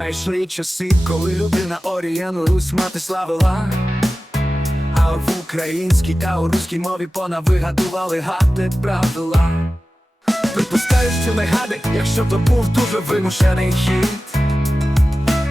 А йшли часи, коли людина Орієну Русь мати славила. А в українській та у руській мові понавигадували гади правила. Припускаю, що не гади, якщо то був дуже вимушений хід.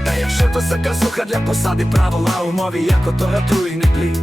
Та якщо то заказуха для посади правила у мові, як ото ратуйний плід.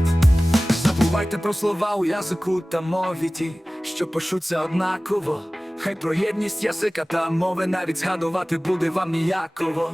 Забувайте про слова у язику та мові ті, що пишуться однаково. Хай про єдність язика та мови навіть згадувати буде вам ніяково.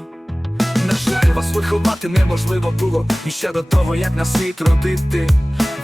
Жаль, вас виховати неможливо було. І ще до того, як на світ родити.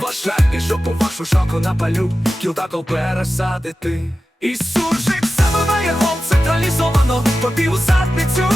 Вважайте, що по вашу шаку напалю Кілдакол пересадити. І суржик забиває гол централізовано Побів у задницю.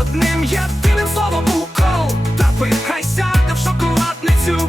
Одним єдиним словом укол Та хай сяде в шоколадницю.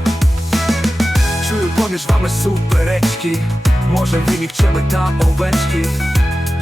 Чую поміж вами суперечки. Може ви нікчеми та овечки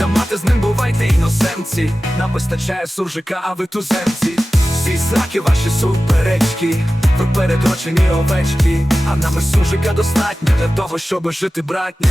Та мати з ним бувайте іноземці Нам вистачає суржика, а ви туземці Всі сраки ваші суперечки Ви передрочені овечки А нам суржика достатньо для того, щоб жити братньо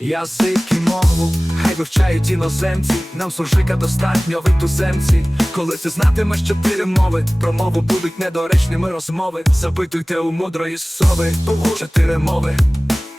Язик і мову, хай вивчають іноземці, нам суржика достатньо, ви туземці. Коли ти знатимеш чотири мови, про мову будуть недоречними розмови. Запитуйте у мудрої сови, чотири мови.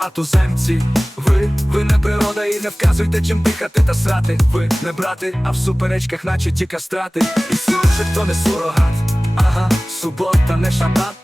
А туземці, ви, ви не природа і не вказуйте, чим дихати та срати. Ви не брати, а в суперечках, наче ті кастрати. І суржик то не сурогат, ага, субота не шабат.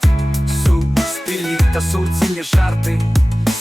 Суспільні та суцільні жарти.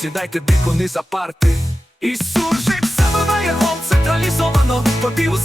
Сідайте дикуни за парти. І суржик забиває гол централізовано Побів у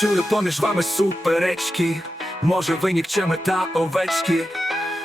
Чую поміж вами суперечки. Може ви нікчеми та овечки.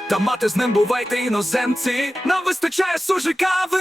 Та мати з ним бувайте іноземці. Нам вистачає сужика, ви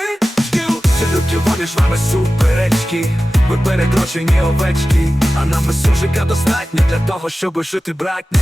люблю поміж вами суперечки? Ви передрочені овечки. А нам сужика достатньо для того, щоб жити братньо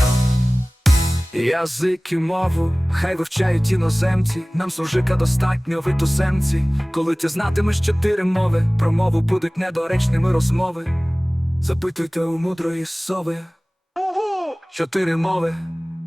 Язик і мову, хай вивчають іноземці, нам служика достатньо, ви туземці. Коли ти знатимеш чотири мови, про мову будуть недоречними розмови. Запитуйте у мудрої сови. Чотири мови,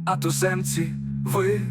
а туземці, ви.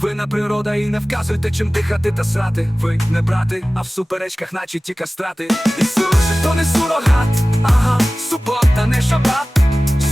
Ви на природа і не вказуйте, чим дихати та срати. Ви не брати, а в суперечках, наче ті кастрати. І суржик то не сурогат, ага, субота не шабат.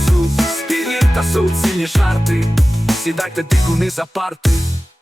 Суспільні та суцільні жарти. Сідайте дикуни за парти.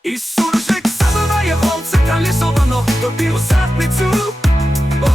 І суржик забиває гол централізовано тобі у задницю.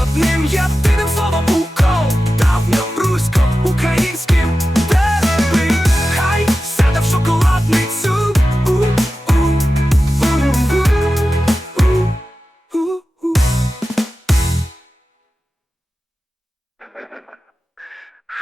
Одним єдиним словом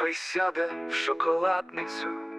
Хай сяде в шоколадницю